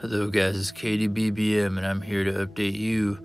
Hello guys, it's KDBBM and I'm here to update you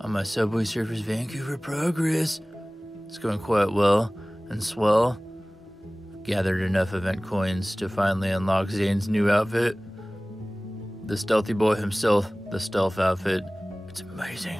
on my Subway Surfers Vancouver progress. It's going quite well and swell. Gathered enough event coins to finally unlock Zane's new outfit. The stealthy boy himself, the stealth outfit. It's amazing.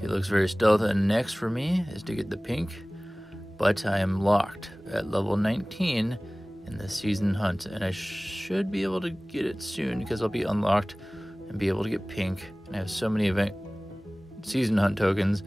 He looks very stealth and next for me is to get the pink, but I am locked at level 19 in the season hunt, and I should be able to get it soon because I'll be unlocked and be able to get pink. And I have so many event season hunt tokens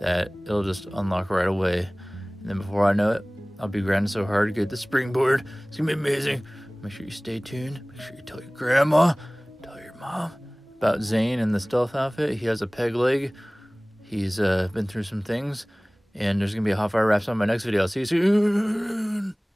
that it'll just unlock right away. And then before I know it, I'll be grinding so hard to get the springboard. It's gonna be amazing. Make sure you stay tuned. Make sure you tell your grandma, tell your mom about Zane and the stealth outfit. He has a peg leg. He's uh, been through some things. And there's gonna be a hot fire wraps on my next video. I'll see you soon.